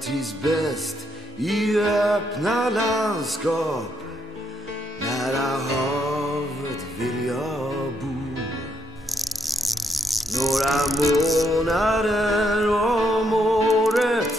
trivs bäst i öppna landskap. Nära havet vill jag bo. Några månader om året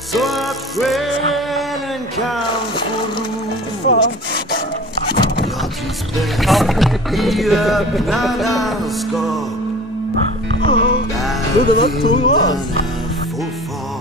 Så att själen kan få ro. Jag trivs bäst i öppna landskap. Där vindarna får fart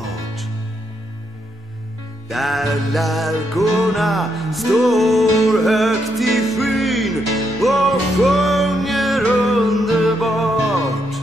där lärkorna står högt i skyn och sjunger underbart.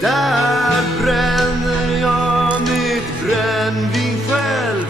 Där bränner jag mitt brännvin själv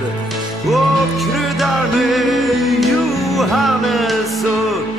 och kryddar med johannesört